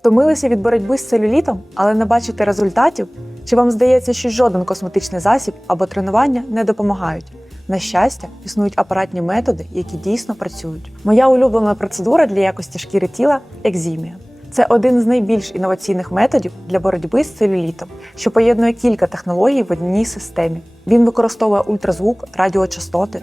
Втомилися від боротьби з целюлітом, але не бачите результатів? Чи вам здається, що жоден косметичний засіб або тренування не допомагають? На щастя, існують апаратні методи, які дійсно працюють. Моя улюблена процедура для якості шкіри тіла екзімія. Це один з найбільш інноваційних методів для боротьби з целюлітом, що поєднує кілька технологій в одній системі. Він використовує ультразвук, радіочастоти,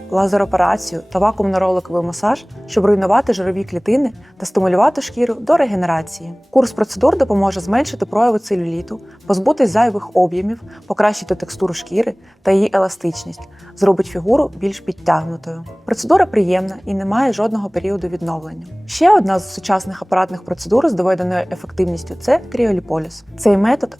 лазероперацію та вакуумно-роликовий масаж, щоб руйнувати жирові клітини та стимулювати шкіру до регенерації. Курс процедур допоможе зменшити прояви целюліту, позбутись зайвих об'ємів, покращити текстуру шкіри та її еластичність, зробить фігуру більш підтягнутою. Процедура приємна і не має жодного періоду відновлення. Ще одна з сучасних апаратних процедур з доведеною ефективністю це кріоліполіс. Цей метод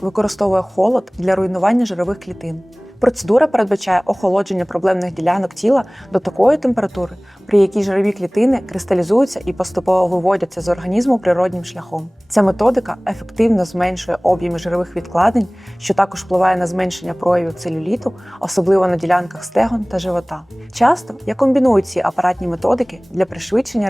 використовує холод для руйнування жирових клітин. Процедура передбачає охолодження проблемних ділянок тіла до такої температури, при якій жирові клітини кристалізуються і поступово виводяться з організму природнім шляхом. Ця методика ефективно зменшує об'єми жирових відкладень, що також впливає на зменшення проявів целюліту, особливо на ділянках стегон та живота. Часто я комбіную ці апаратні методики для пришвидшення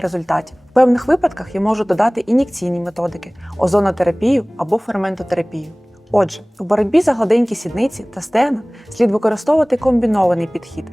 результатів. В певних випадках я можу додати ін'єкційні методики, озонотерапію або ферментотерапію. Отже, у боротьбі за гладенькі сідниці та стегна слід використовувати комбінований підхід,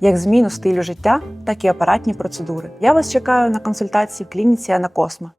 як зміну стилю життя, так і апаратні процедури. Я вас чекаю на консультації в клініці Анакосма.